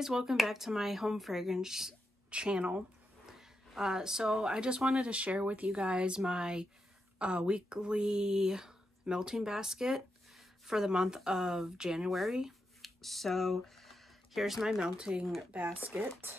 guys, welcome back to my home fragrance channel. Uh, so I just wanted to share with you guys my uh, weekly melting basket for the month of January. So here's my melting basket.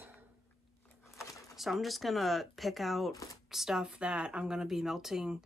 So I'm just gonna pick out stuff that I'm gonna be melting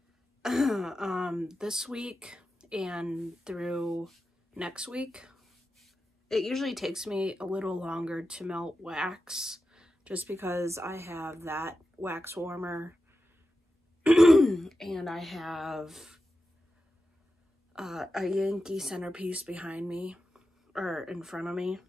um, this week and through next week. It usually takes me a little longer to melt wax just because I have that wax warmer and I have uh, a Yankee centerpiece behind me or in front of me.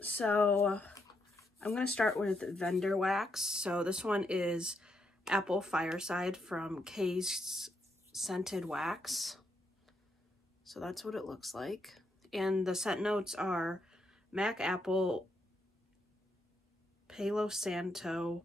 So I'm going to start with vendor wax. So this one is Apple Fireside from Kay's Scented Wax. So that's what it looks like and the scent notes are Mac Apple, Palo Santo,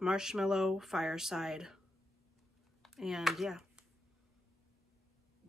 Marshmallow, Fireside, and yeah,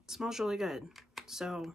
it smells really good. So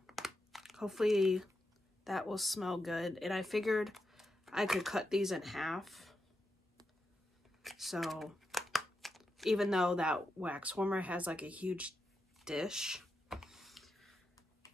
hopefully that will smell good. And I figured I could cut these in half. So even though that wax warmer has like a huge dish,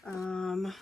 um,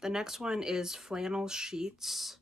the next one is Flannel Sheets.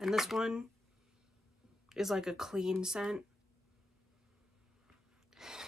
And this one is like a clean scent.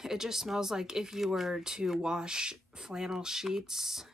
It just smells like if you were to wash flannel sheets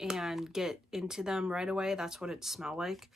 and get into them right away, that's what it smell like.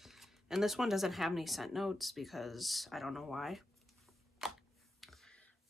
And this one doesn't have any scent notes because I don't know why.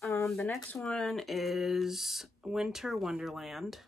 Um, the next one is Winter Wonderland.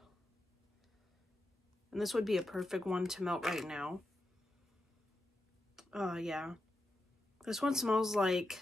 And this would be a perfect one to melt right now. Oh, uh, yeah. This one smells like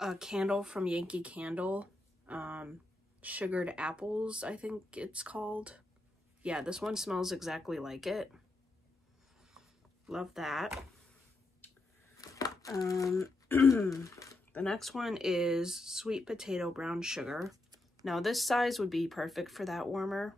a candle from Yankee Candle. Um, sugared apples, I think it's called. Yeah, this one smells exactly like it. Love that. Um, the next one is sweet potato brown sugar. Now this size would be perfect for that warmer.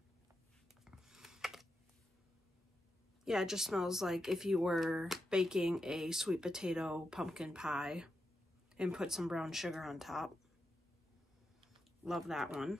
Yeah, it just smells like if you were baking a sweet potato pumpkin pie and put some brown sugar on top. Love that one.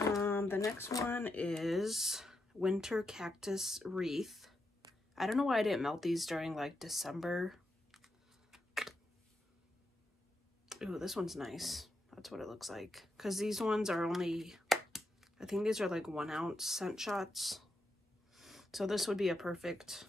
Um, the next one is Winter Cactus Wreath. I don't know why I didn't melt these during like December. Ooh, this one's nice. That's what it looks like. Because these ones are only, I think these are like one ounce scent shots. So this would be a perfect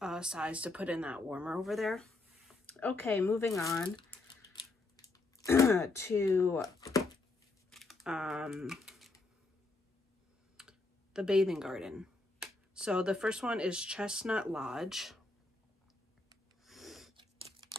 uh, size to put in that warmer over there. Okay, moving on to um, the bathing garden. So the first one is Chestnut Lodge.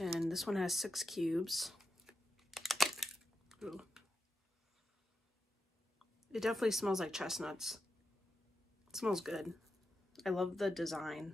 And this one has six cubes. Ooh. It definitely smells like chestnuts. It smells good. I love the design.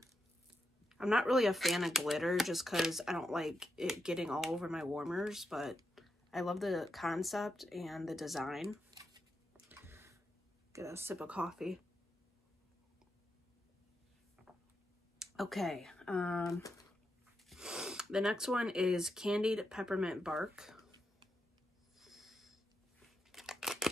I'm not really a fan of glitter just because I don't like it getting all over my warmers, but I love the concept and the design. Get a sip of coffee. Okay, um, the next one is Candied Peppermint Bark.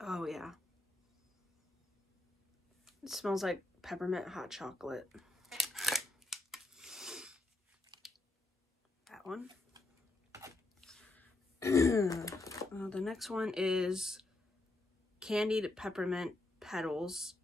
Oh, yeah. It smells like peppermint hot chocolate. That one. uh, the next one is candied peppermint petals.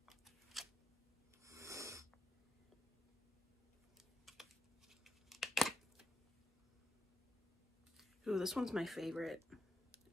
Ooh, this one's my favorite.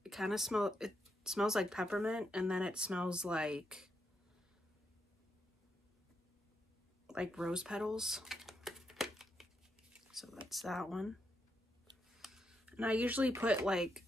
It kind of smell it smells like peppermint and then it smells like like rose petals. So that's that one. And I usually put like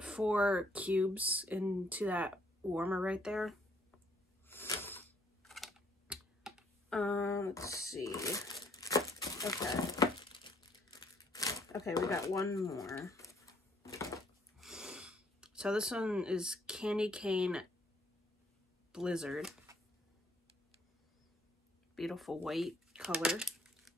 four cubes into that warmer right there. Um, let's see. Okay. Okay, we got one more. So this one is Candy Cane Blizzard. Beautiful white color.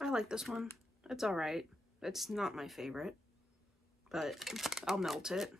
I like this one. It's alright. It's not my favorite, but I'll melt it.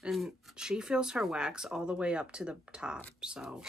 And she feels her wax all the way up to the top, so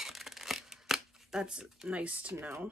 that's nice to know.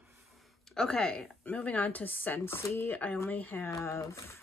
Okay, moving on to Scentsy. I only have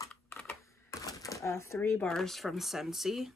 uh, three bars from Scentsy.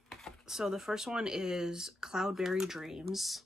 So the first one is Cloudberry Dreams.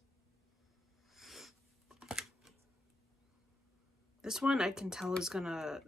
This one I can tell is gonna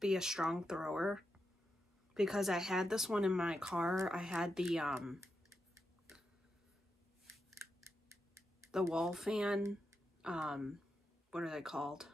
be a strong thrower because I had this one in my car. I had the um the wall fan um what are they called?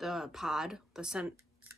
The pod, the scent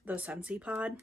the Scentsy pod.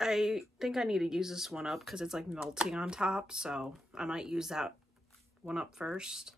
I think I need to use this one up because it's like melting on top, so I might use that one up first.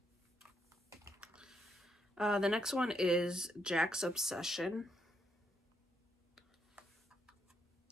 Uh, the next one is Jack's Obsession.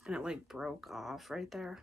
And it like broke off right there.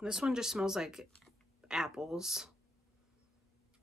This one just smells like apples.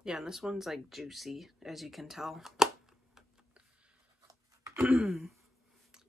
Yeah, and this one's like juicy, as you can tell. and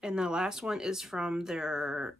the last one is from their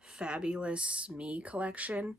Fabulous Me collection.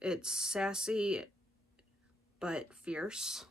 It's sassy but fierce.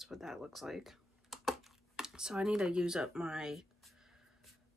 That's what that looks like. So I need to use up my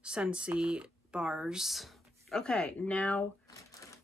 Scentsy bars. Okay, now,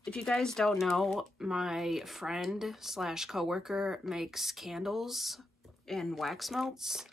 if you guys don't know, my friend slash coworker makes candles and wax melts.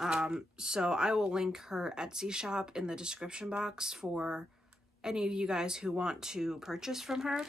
Um, so I will link her Etsy shop in the description box for any of you guys who want to purchase from her.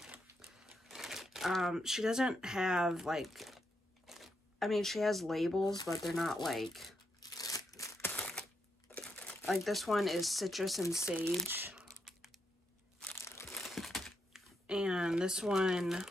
Um, she doesn't have like I mean, she has labels, but they're not like... Like this one is citrus and sage. And this one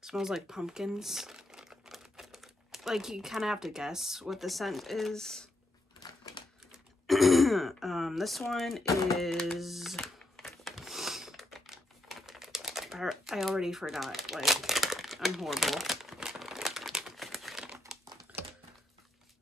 smells like pumpkins. Like you kind of have to guess what the scent is. um, this one is... I already forgot, like... I'm horrible.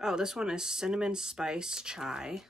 Oh, this one is Cinnamon Spice Chai.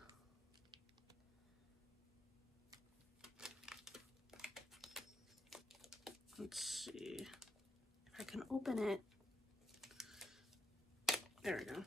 Let's see if I can open it. There we go.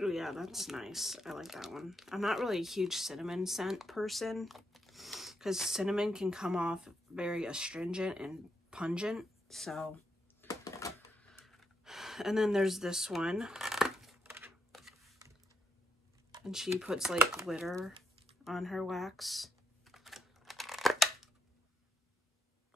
Oh yeah, that's nice. I like that one. I'm not really a huge cinnamon scent person because cinnamon can come off very astringent and pungent. So, and then there's this one. And she puts like glitter on her wax.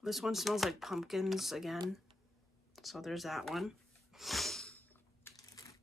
This one smells like pumpkins again. So there's that one.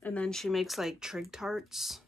And then she makes like trig tarts.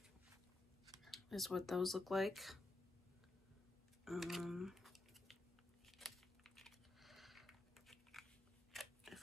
Is what those look like. Um,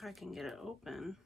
if I can get it open.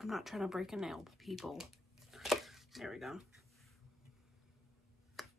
I'm not trying to break a nail, people. There we go.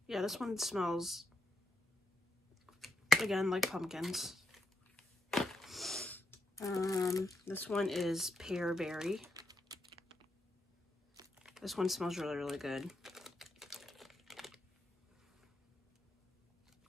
Yeah, this one smells, again, like pumpkins. Um, this one is pear berry. This one smells really, really good.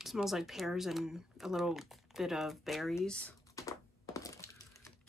It smells like pears and a little bit of berries.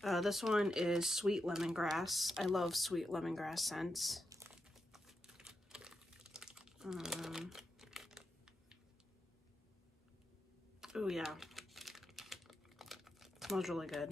Uh, this one is sweet lemongrass. I love sweet lemongrass scents. Um, oh yeah. Smells really good.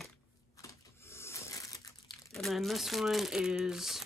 And then this one is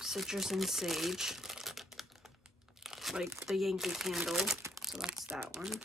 citrus and sage. Like the Yankee candle. So that's that one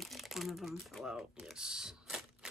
think one of them fell out. Yes.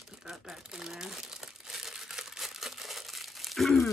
Put that back in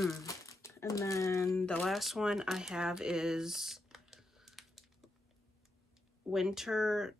there. and then the last one I have is Winter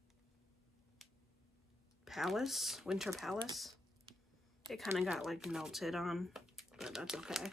Palace. Winter Palace. It kind of got like melted on, but that's okay.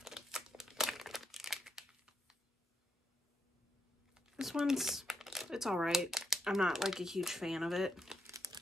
This one's, it's all right. I'm not like a huge fan of it,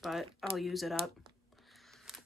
but I'll use it up.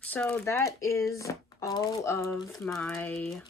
So that is all of my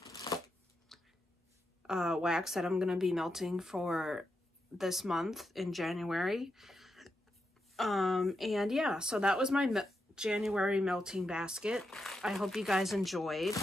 uh, wax that I'm going to be melting for this month in January. Um, and yeah, so that was my me January melting basket. I hope you guys enjoyed.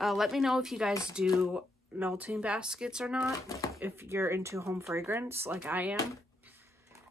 Uh, let me know if you guys do melting baskets or not, if you're into home fragrance like I am.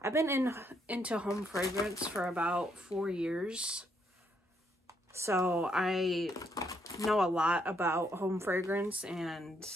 I've been in into home fragrance for about four years. So I know a lot about home fragrance and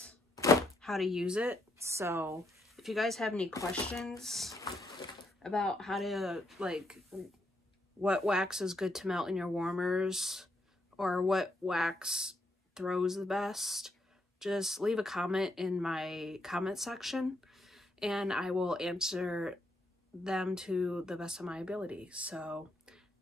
how to use it. So if you guys have any questions about how to like what wax is good to melt in your warmers or what wax throws the best, just leave a comment in my comment section and I will answer them to the best of my ability. So,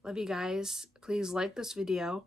love you guys. Please like this video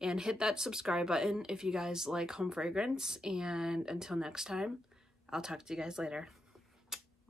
and hit that subscribe button if you guys like home fragrance. And until next time, I'll talk to you guys later.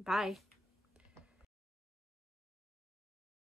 Bye.